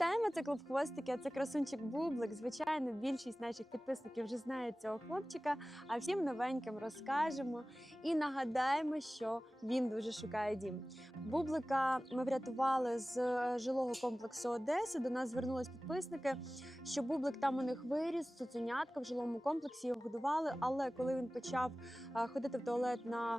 Вітаємо, це клуб хвостики. Це красунчик Бублик. Звичайно, більшість наших підписників вже знає цього хлопчика. А всім новеньким розкажемо і нагадаємо, що він дуже шукає дім. Бублика ми врятували з е, жилого комплексу Одеси. До нас звернулись підписники, що Бублик там у них виріс, цуценятка в жилому комплексі його годували. Але коли він почав е, ходити в туалет на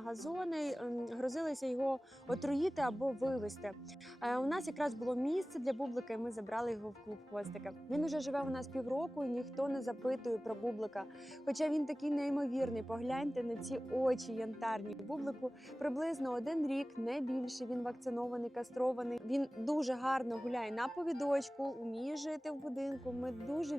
газони, ем, грозилися його отруїти або вивезти. Е, У нас якраз було місце для бублика, і ми забрали його в клуб хвостика. Він уже живе у нас півроку, і ніхто не запитує про бублика. Хоча він такий неймовірний. Погляньте на ці очі янтарні. Бублику приблизно один рік, не більше. Він вакцинований, кастрований. Він дуже гарно гуляє на повідочку, уміє жити в будинку. Ми дуже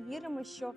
віримо, що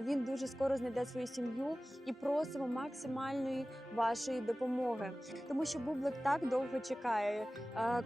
він дуже скоро знайде свою сім'ю і просимо максимальної вашої допомоги, тому що бублик так довго чекає.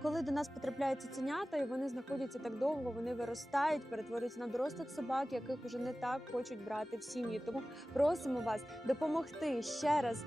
Коли до нас потрапляють цуценята, і вони знаходяться так довго, вони виростають, перетворюються на дорослих собак, яких уже не так хочуть брати в сім'ї. Тому просимо вас допомогти ще раз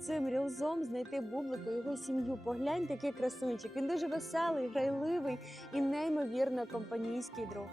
цим рілзом знайти бублику його сім'ю. Погляньте, який красунчик. Він дуже веселий, грайливий і неймовірно компанійський друг.